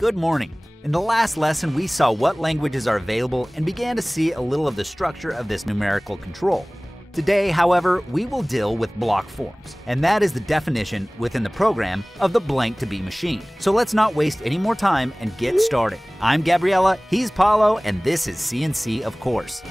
Good morning. In the last lesson, we saw what languages are available and began to see a little of the structure of this numerical control. Today, however, we will deal with block forms, and that is the definition within the program of the blank to be machined. So let's not waste any more time and get started. I'm Gabriella, he's Paolo, and this is CNC of course.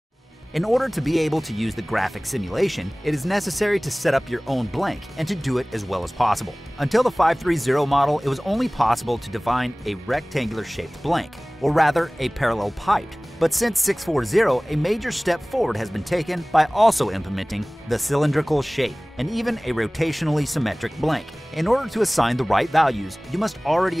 In order to be able to use the graphic simulation, it is necessary to set up your own blank and to do it as well as possible. Until the 530 model, it was only possible to define a rectangular shaped blank, or rather a parallelepiped. But since 640, a major step forward has been taken by also implementing the cylindrical shape and even a rotationally symmetric blank. In order to assign the right values, you must already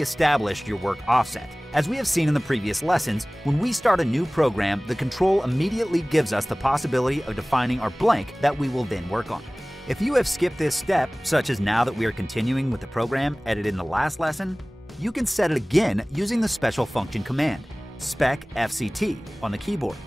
establish your work offset. As we have seen in the previous lessons, when we start a new program, the control immediately gives us the possibility of defining our blank that we will then work on. If you have skipped this step, such as now that we are continuing with the program edited in the last lesson, you can set it again using the special function command, spec fct, on the keyboard,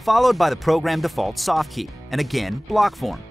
followed by the program default soft key, and again block form.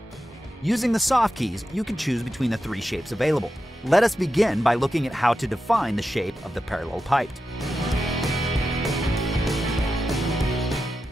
Using the soft keys, you can choose between the three shapes available. Let us begin by looking at how to define the shape of the parallelepiped.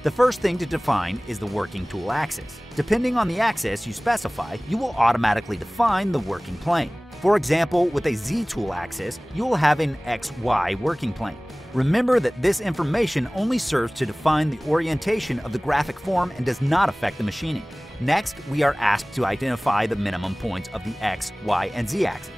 The first thing to define is the working tool axis. Depending on the axis you specify, you will automatically define the working plane. For example, with a Z-tool axis, you will have an XY working plane. Remember that this information only serves to define the orientation of the graphic form and does not affect the machining. Next, we are asked to identify the minimum points of the X, Y, and Z axes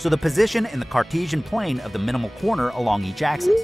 so the position in the Cartesian plane of the minimal corner along each axis.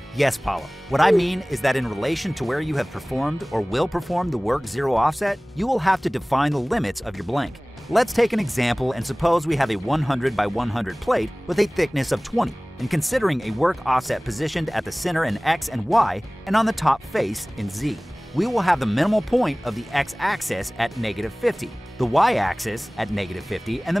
Yes, Paolo. What I mean is that in relation to where you have performed or will perform the work zero offset, you will have to define the limits of your blank. Let's take an example and suppose we have a 100 by 100 plate with a thickness of 20, and considering a work offset positioned at the center in X and Y and on the top face in Z. We will have the minimal point of the X-axis at negative 50, the y-axis at negative 50 and the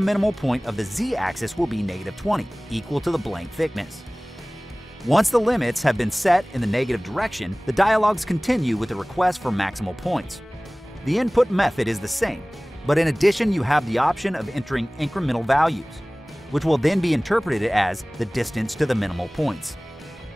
minimal point of the z-axis will be negative 20, equal to the blank thickness. Once the limits have been set in the negative direction, the dialogues continue with the request for maximal points. The input method is the same, but in addition you have the option of entering incremental values, which will then be interpreted as the distance to the minimal points.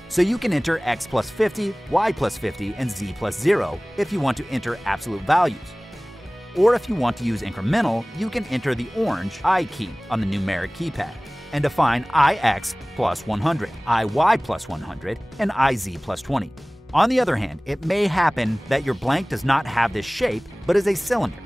So you can enter x plus 50, y plus 50, and z plus 0 if you want to enter absolute values. Or if you want to use incremental, you can enter the orange I key on the numeric keypad and define IX plus 100, IY plus 100, and IZ plus 20. On the other hand, it may happen that your blank does not have this shape, but is a cylinder.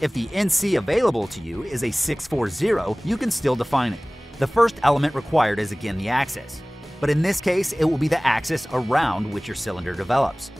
If the NC available to you is a 640, you can still define it. The first element required is again the axis, but in this case it will be the axis around which your cylinder develops.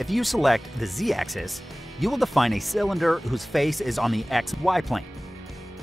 If you select the z-axis, you will define a cylinder whose face is on the xy plane.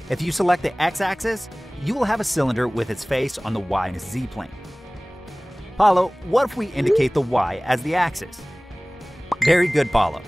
If you select the x-axis, you will have a cylinder with its face on the y and z plane. Paolo, what if we indicate the y as the axis? Very good, Paolo.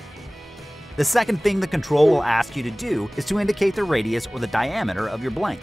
The second thing the control will ask you to do is to indicate the radius or the diameter of your blank,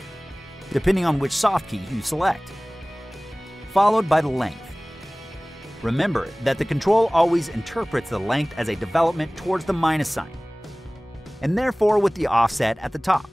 depending on which soft key you select, followed by the length. Remember that the control always interprets the length as a development towards the minus sign, and therefore with the offset at the top.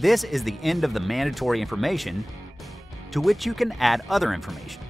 This is the end of the mandatory information to which you can add other information,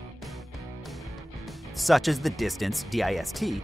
such as the distance DIST.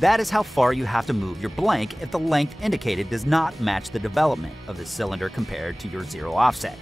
That is how far you have to move your blank if the length indicated does not match the development of the cylinder compared to your zero offset.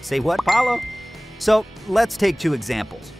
Say what, Paolo? So let's take two examples.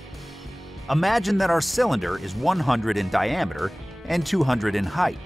Imagine that our cylinder is 100 in diameter and 200 in height,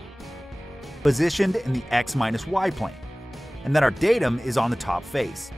positioned in the x minus y plane, and that our datum is on the top face.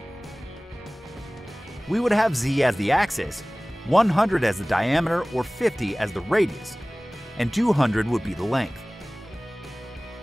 We would have z as the axis, 100 as the diameter or 50 as the radius, and 200 would be the length.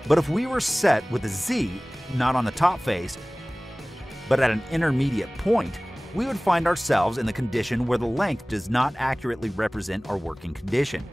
But if we were set with a z not on the top face, but at an intermediate point, we would find ourselves in the condition where the length does not accurately represent our working condition.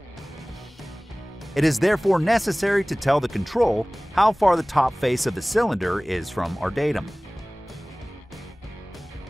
It is therefore necessary to tell the control how far the top face of the cylinder is from our datum.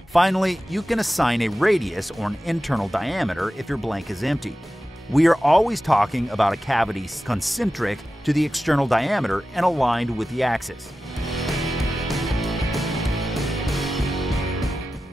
Finally, you can assign a radius or an internal diameter if your blank is empty. We are always talking about a cavity concentric to the external diameter and aligned with the axis.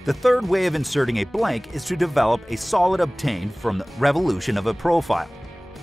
The third way of inserting a blank is to develop a solid obtained from the revolution of a profile.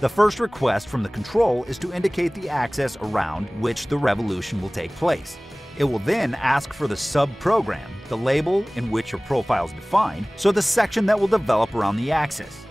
The first request from the control is to indicate the axis around which the revolution will take place. It will then ask for the sub-program, the label in which your profile is defined, so the section that will develop around the axis.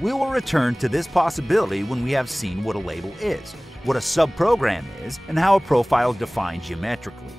We will return to this possibility when we have seen what a label is, what a sub-program is, and how a profile is defined geometrically.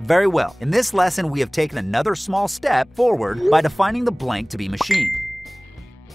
Very well, in this lesson we have taken another small step forward by defining the blank to be machined.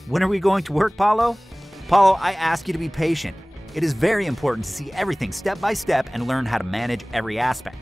When are we going to work, Paolo? Paolo, I ask you to be patient. It is very important to see everything step by step and learn how to manage every aspect.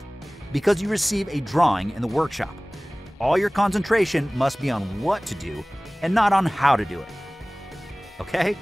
Because you receive a drawing in the workshop. All your concentration must be on what to do and not on how to do it. Okay?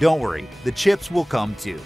Don't worry, the chips will come too.